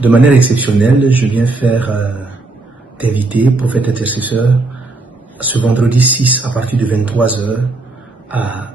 De manière exceptionnelle, je viens faire euh, t'inviter, prophète intercesseur, ce vendredi 6 à partir de 23h à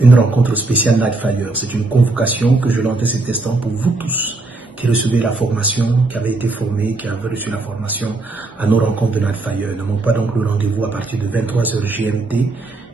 une rencontre spéciale Night Fire. C'est une convocation que je lance cet instant pour vous tous qui recevez la formation, qui avez été formés, qui avez reçu la formation à nos rencontres de Night Fire. Ne manque pas donc le rendez-vous à partir de 23h GMT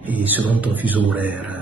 et selon ton fuseau horaire.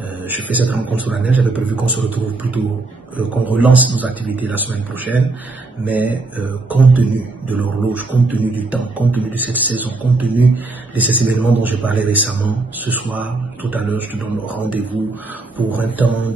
Euh, je fais cette rencontre solennelle, j'avais prévu qu'on se retrouve plutôt, euh, qu'on relance nos activités la semaine prochaine, mais euh, compte tenu de l'horloge, compte tenu du temps, compte tenu de cette saison, compte tenu de ces événements dont je parlais récemment, ce soir, tout à l'heure, je te donne rendez-vous pour un temps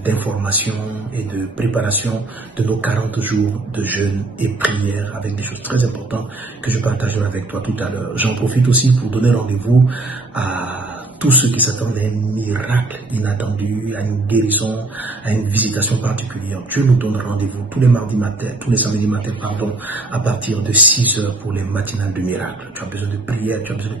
d'information de, et de préparation de nos 40 jours de jeûne et prière avec des choses très importantes que je partagerai avec toi tout à l'heure. J'en profite aussi pour donner rendez-vous à tous ceux qui s'attendent à un miracle inattendu, à une guérison, à une visitation particulière. Dieu nous donne rendez-vous tous les mardis matins, tous les samedis matins, pardon, à partir de 6 heures pour les matinales de miracle. Tu as besoin de prière, tu as besoin de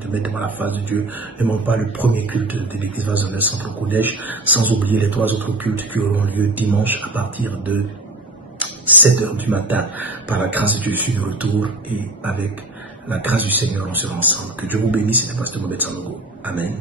te mettre devant la face de Dieu. Ne manque pas le premier culte de l'église le Centre Kodesh, sans oublier les trois autres cultes qui auront lieu dimanche à partir de 7 heures du matin. Par la grâce de Dieu, je suis de retour et avec la grâce du Seigneur, on sera ensemble. Que Dieu vous bénisse, c'était Pasteur Mobet Sanogo. Amen.